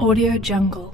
Audio Jungle.